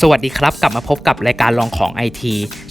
สวัสดีครับ กลับมาพบกับรายการลองของ IT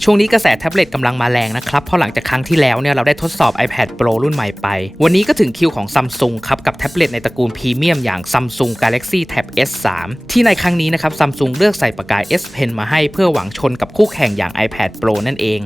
ช่วงนี้กระแสแท็บเล็ตกำลังมาแรงนะครับเพราะหลังจากครั้งที่แล้วเนี่ยเราได้ทดสอบ iPad Pro รุ่นใหม่ไป วันนี้ก็ถึงคิวของ Samsung ครับ กับแท็บเล็ตในตระกูลพรีเมียมอย่าง Samsung Galaxy Tab S3 ที่ในครั้งนี้นะครับ Samsung เลือกใส่ปากกา S Pen มาให้เพื่อหวังชนกับคู่แข่งอย่าง iPad Pro นั่นเอง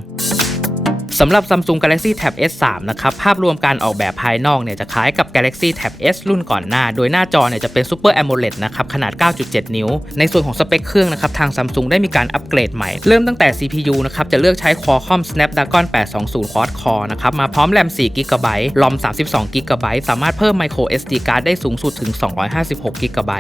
สำหรับ Samsung Galaxy Tab S3 นะครับ ภาพรวมการออกแบบภายนอกเนี่ยจะคล้ายกับ Galaxy Tab S รุ่นก่อนหน้า โดยหน้าจอเนี่ยจะเป็น Super AMOLED นะครับขนาด 9.7 นิ้ว ในส่วนของสเปคเครื่องนะครับ ทาง Samsung ได้มีการอัปเกรดใหม่ เริ่มตั้งแต่ CPU นะครับ จะเลือกใช้ Qualcomm Snapdragon 820 Quad Core นะครับ มาพร้อมแรม 4 GB ROM 32 GB สามารถเพิ่ม Micro SD card ได้สูงสุดถึง 256 GB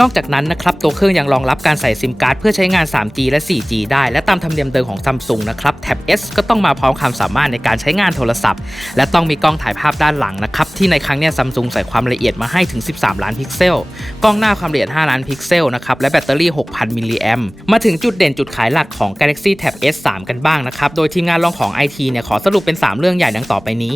นอกจากนั้นนะครับตัวเครื่องยังรองรับการใส่ซิมการ์ดเพื่อใช้งาน 3G และ 4G ได้ และตามธรรมเนียมเดิมของ Samsung นะครับ Tab S ก็ต้องมาพร้อมความสามารถในการใช้งานโทรศัพท์ และต้องมีกล้องถ่ายภาพด้านหลังนะครับที่ในครั้งนี้ซัมซุงใส่ความละเอียดมาให้ถึง 13 ล้านพิกเซล กล้องหน้าความละเอียด 5 ล้านพิกเซลนะครับและแบตเตอรี่ 6,000 มิลลิแอมมาถึงจุดเด่นจุดขายหลักของ Galaxy Tab S3 กันบ้างนะครับโดยทีมงานลองของ IT เนี่ยขอสรุปเป็น 3 เรื่องใหญ่ดังต่อไปนี้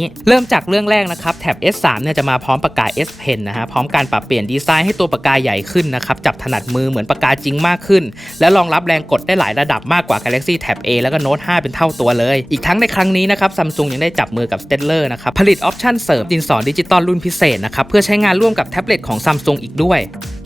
เริ่มจากเรื่องแรกนะครับ Tab S3 เนี่ยจะมาพร้อมปากกา S Pen นะฮะพร้อมการปรับเปลี่ยนดีไซน์ให้ตัวปากกาใหญ่ขึ้นนะครับจับถนัดมือเหมือนปากกาจริงมากขึ้น และรองรับแรงกดได้หลายระดับมากกว่า Galaxy Tab A แล้วก็ Note 5 เป็นเท่าตัวเลย อีกทั้งในครั้งนี้นะครับ Samsung ยังได้จับมือกับ Stellar นะครับผลิตออปชันเสริมดินสอดิจิตอลรุ่นพิเศษนะครับเพื่อใช้งานร่วมกับแท็บเล็ตของ Samsung อีกด้วย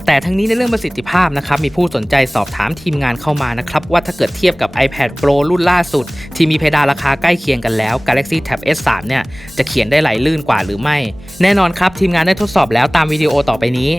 แต่ทั้งนี้ในเรื่องประสิทธิภาพนะครับมีผู้สนใจสอบถามทีมงานเข้ามานะครับว่าถ้าเกิดเทียบกับ iPad Pro รุ่นล่าสุด ที่มีเพดานราคาใกล้เคียงกันแล้ว Galaxy Tab S3 เนี่ยจะเขียนได้ไหลลื่นกว่าหรือไม่ แน่นอนครับทีมงานได้ทดสอบแล้วตามวิดีโอต่อไปนี้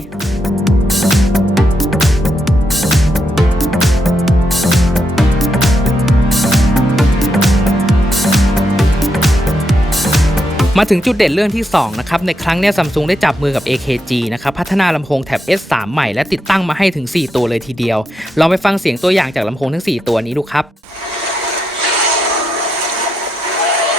มาถึงจุดเด่นเรื่องที่2นะครับในครั้งนี้ซัมซุงได้จับมือกับ AKG นะครับพัฒนาลำโพงแท็บ S3 ใหม่และติดตั้งมาให้ถึง 4 ตัวเลยทีเดียวลองไปฟังเสียงตัวอย่างจากลำโพงทั้ง 4 ตัวนี้ดูครับ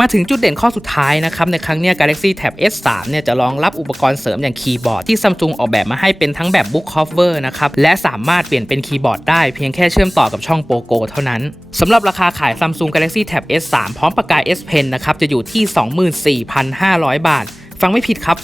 มาถึงจุดเด่นข้อสุดท้ายนะครับ ในครั้งนี้ Galaxy Tab S3 เนี่ยจะรองรับอุปกรณ์เสริมอย่างคีย์บอร์ดที่ Samsung ออกแบบมาให้เป็นทั้งแบบ Book Cover นะครับ และสามารถเปลี่ยนเป็นคีย์บอร์ดได้เพียงแค่เชื่อมต่อกับช่องโปโกเท่านั้นสำหรับราคาขาย Samsung Galaxy Tab S3 พร้อมปากกา S Pen นะครับจะอยู่ที่ 24,500 บาท ฟังไม่ผิดครับ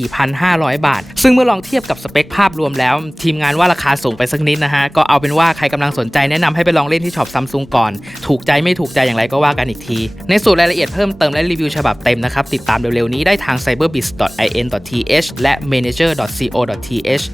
24,500 บาท ซึ่งเมื่อลองเทียบกับสเปคภาพรวมแล้ว ทีมงานว่าราคาสูงไปสักนิดนะฮะ ก็เอาเป็นว่าใครกำลังสนใจแนะนำให้ไปลองเล่นที่ช็อปซัมซุงก่อน ถูกใจไม่ถูกใจอย่างไรก็ว่ากันอีกที ในส่วนรายละเอียดเพิ่มเติมและรีวิวฉบับเต็มนะครับ ติดตามเร็วๆนี้ได้ทาง cyberbiz.in.th และ manager.co.th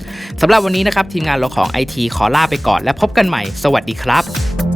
สำหรับวันนี้นะครับทีมงานเราของ IT ขอลาไปก่อน และพบกันใหม่ สวัสดีครับ